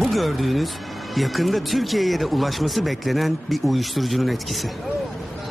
Bu gördüğünüz yakında Türkiye'ye de ulaşması beklenen bir uyuşturucunun etkisi.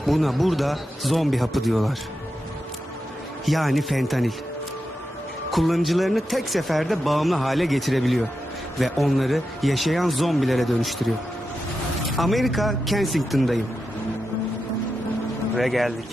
Buna burada zombi hapı diyorlar. Yani fentanil. Kullanıcılarını tek seferde bağımlı hale getirebiliyor ve onları yaşayan zombilere dönüştürüyor. Amerika Kensington'dayım. Ve geldik.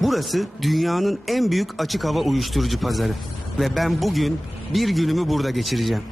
Burası dünyanın en büyük açık hava uyuşturucu pazarı. Ve ben bugün bir günümü burada geçireceğim.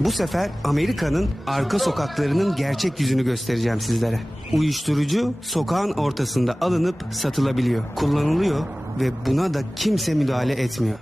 Bu sefer Amerika'nın arka sokaklarının gerçek yüzünü göstereceğim sizlere. Uyuşturucu sokağın ortasında alınıp satılabiliyor, kullanılıyor ve buna da kimse müdahale etmiyor.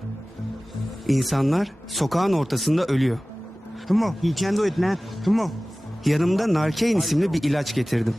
İnsanlar sokağın ortasında ölüyor. Come on, you can do it, man. Come on. Yanımda Narkein isimli bir ilaç getirdim.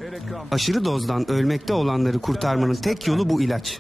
Aşırı dozdan ölmekte olanları kurtarmanın tek yolu bu ilaç.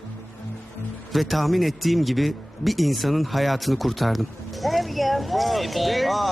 Ve tahmin ettiğim gibi bir insanın hayatını kurtardım. There we go.